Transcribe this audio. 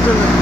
Ладжина.